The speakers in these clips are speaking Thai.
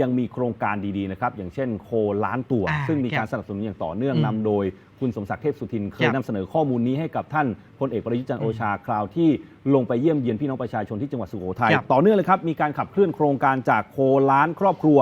ยังมีโครงการดีๆนะครับอย่างเช่นโคล้านตัว อ่าซึ่งมีครับการสนับสนุนอย่างต่อเนื่องอืมนำโดยคุณสมศักดิ์เทพสุทิน เคยครับนำเสนอข้อมูลนี้ให้กับท่านพลเอกประยุทธ์จันทร์โอชาคราวที่ลงไปเยี่ยมเยียนพี่น้องประชาชนที่จังหวัดสุโขทัยครับ ต่อเนื่องเลยครับ มีการขับเคลื่อนโครงการจากโคล้านครอบครัว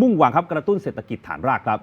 มุ่งหวังครับกระตุ้นเศรษฐกิจฐานรากครับ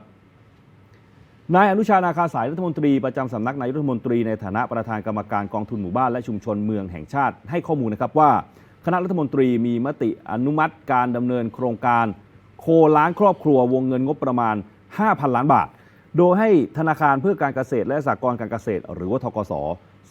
นายอนุชานาคาสายรัฐมนตรีประจำสำนักนายกรัฐมนตรีในฐานะประธานกรรมการกองทุนหมู่บ้านและชุมชนเมืองแห่งชาติให้ข้อมูลนะครับว่า คณะรัฐมนตรีมีมติอนุมัติการดำเนินโครงการ โคล้านครอบครัววงเงินงบประมาณ 5,000 ล้านบาท โดยให้ธนาคารเพื่อการเกษตรและสหกรณ์การเกษตร หรือว่าทกส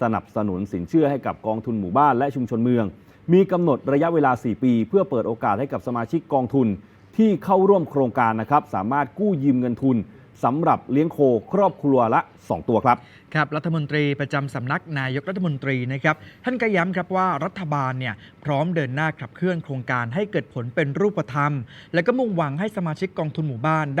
สนับสนุนสินเชื่อให้กับกองทุนหมู่บ้านและชุมชนเมือง มีกำหนดระยะเวลา 4 ปี เพื่อเปิดโอกาสให้กับสมาชิกกองทุนที่เข้าร่วมโครงการนะครับสามารถกู้ยืมเงินทุน สำหรับเลี้ยงโคครอบครัวละ 2 ตัวครับ ครับรัฐมนตรีประจำสำนักนายกรัฐมนตรีนะครับท่านก็ย้ำครับว่ารัฐบาลเนี่ยพร้อมเดินหน้าขับเคลื่อนโครงการให้เกิดผลเป็นรูปธรรม และก็มุ่งหวังให้สมาชิกกองทุนหมู่บ้านไ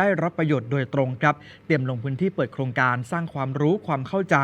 ด้รับประโยชน์โดยตรงครับ เตรียมลงพื้นที่เปิดโครงการสร้างความรู้ความเข้าใจ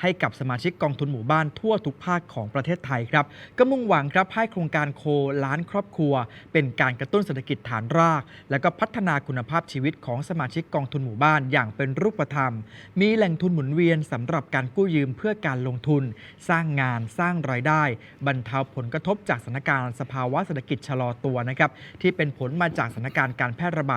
ให้กับสมาชิกกองทุนหมู่บ้านทั่วทุกภาคของประเทศไทยครับ ก็มุ่งหวังครับให้โครงการโคล้านครอบครัว เป็นการกระตุ้นเศรษฐกิจฐานราก และก็พัฒนาคุณภาพชีวิตของสมาชิกกองทุนหมู่บ้านอย่างเป็นรูปธรรม มีแหล่งทุนหมุนเวียนสำหรับการกู้ยืมเพื่อการลงทุน สร้างงานสร้างรายได้ บรรเทาผลกระทบจากสถานการณ์สภาวะเศรษฐกิจชะลอตัวนะครับที่เป็นผลมาจากสถานการณ์การแพร่ระบา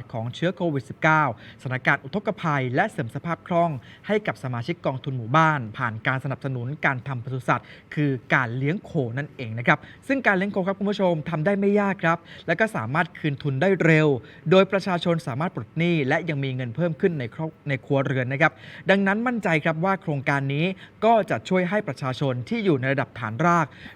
ดของเชื้อโควิด -19 สถานการณ์อุทกภัย และเสริมสภาพคล่อง ให้กับสมาชิกกองทุนหมู่บ้าน ผ่านการสนับสนุนการทำปศุสัตว์ คือการเลี้ยงโคนั่นเองนะครับซึ่งการเลี้ยงโคครับคุณผู้ชมทำได้ไม่ยากครับ และก็สามารถคืนทุนได้เร็ว โดยประชาชนสามารถปลดหนี้และยังมีเงินเพิ่มขึ้นในครอบในครัวเรือนนะครับ ดังนั้นมั่นใจครับว่าโครงการนี้ก็จะช่วยให้ประชาชนที่อยู่ในระดับฐานราก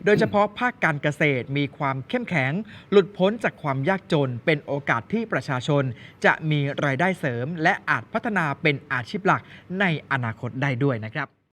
โดยเฉพาะภาคการเกษตรมีความเข้มแข็ง หลุดพ้นจากความยากจน เป็นโอกาสที่ประชาชน จะมีรายได้เสริม และอาจพัฒนาเป็นอาชีพหลักในอนาคตได้ด้วยนะครับ